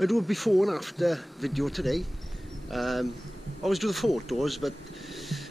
I do a before and after video today. Um, I always do the photos, but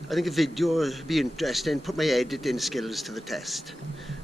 I think a video would be interesting, put my editing skills to the test.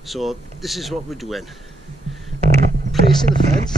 So this is what we're doing. Placing the fence.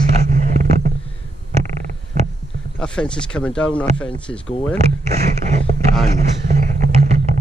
Our fence is coming down, our fence is going. And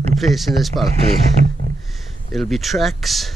replacing this balcony. It'll be Trex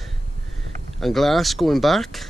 and glass going back.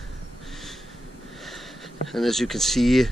And as you can see,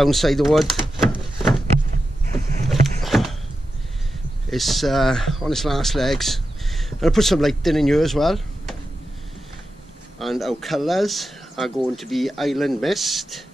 downside the wood it's uh, on its last legs. I'll put some lighting in here as well. And our colours are going to be Island Mist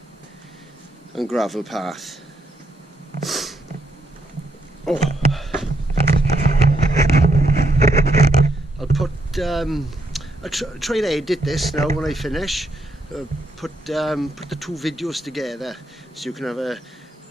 and Gravel Path. Oh. I'll put, um, I'll tr try to edit this now when I finish uh, put um, put the two videos together so you can have a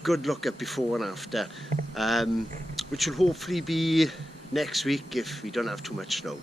good look at before and after um, which will hopefully be next week if we don't have too much snow.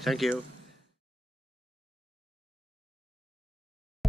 Thank you.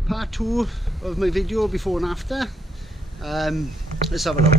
Part two of my video before and after. Um, let's have a look.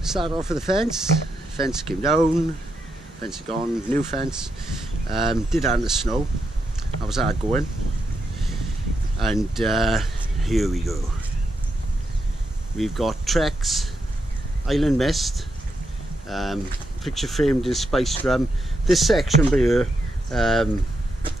Start off with the fence. Fence came down. Fence gone. New fence. Um, did in the snow I was hard going and uh, here we go. We've got Trex Island Mist um, picture framed in Spiced Rum. This section by here um,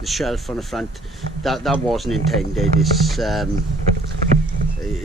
the shelf on the front that that wasn't intended. It's um,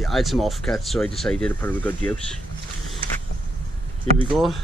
I had some offcuts so I decided to put them a good use. Here we go.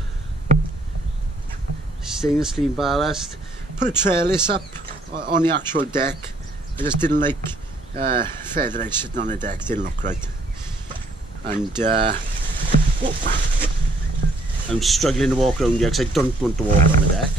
Stainless steel ballast. Put a trellis up on the actual deck. I just didn't like uh, feather sitting on the deck. Didn't look right. And uh, oh, I'm struggling to walk around here because I don't want to walk on the deck.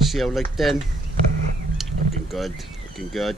See how like then? Looking good. Looking good.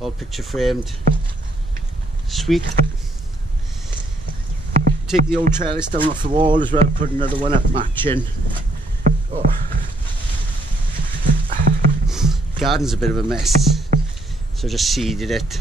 All picture framed. Sweet. Take the old trellis down off the wall as well. Put another one up matching oh garden's a bit of a mess so I just seeded it.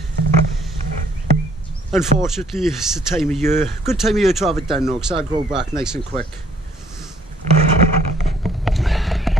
Unfortunately it's the time of year. Good time of year to have it done though because I'll grow back nice and quick.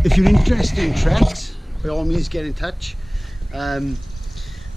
If you're interested in Trex by all means get in touch. Um,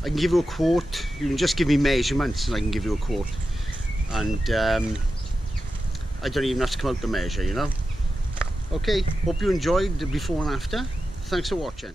I can give you a quote. You can just give me measurements and I can give you a quote. And um, I don't even have to come out to measure you know? Okay hope you enjoyed the before and after. Thanks for watching